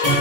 Benvinguts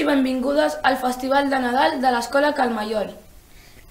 i benvingudes al Festival de Nadal de l'Escola Calmaiol.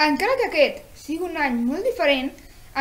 Encara que aquest sigui un any molt diferent,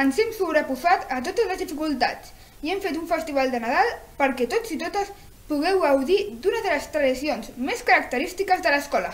ens hem sobreposat a totes les dificultats i hem fet un festival de Nadal perquè tots i totes pugueu gaudir d'una de les tradicions més característiques de l'escola.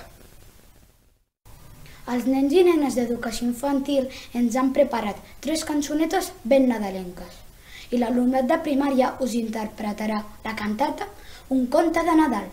Els nens i nenes d'educació infantil ens han preparat tres cançonetes ben nadalenques i l'alumnat de primària us interpretarà la cantata Un conte de Nadal,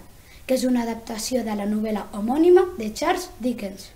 que és una adaptació de la novel·la homònima de Charles Dickens.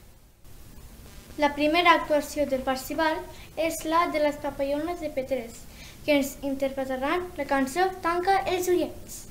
La primera actuació del festival és la de les papallones de Petrés, que ens interpretaran la cançó Tanca els ullets.